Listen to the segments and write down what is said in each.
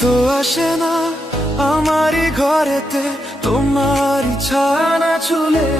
তো আসে না আমারই ঘরেতে তোমারই ছানা চুলে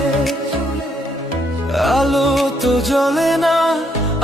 আলো তো জ্বলে না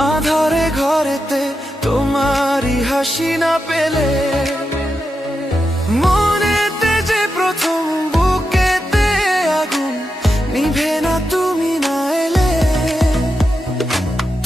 আধারে ঘরেতে তোমারই হাসি না পেলে মনেতে যে প্রথম বুকেতে আগুন নিভে না তুমি না এলে।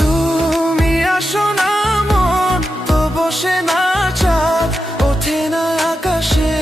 তুমি আসো না মন, তো বসে না চাঁদ, ওঠে না আকাশে।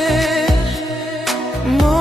মন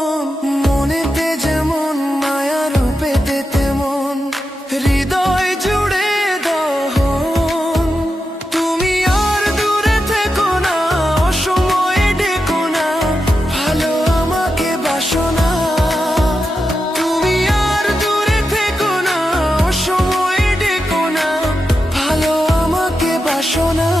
বাসনা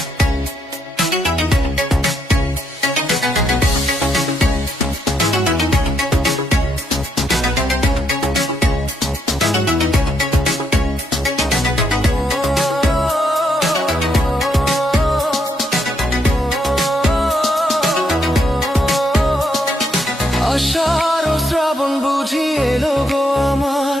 আষাঢ় ও শ্রাবণ বুঝি এলো গো আমার।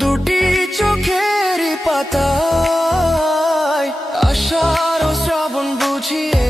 দুটি চোখেরই পাতা আষাঢ় ও শ্রাবণ বুঝিয়ে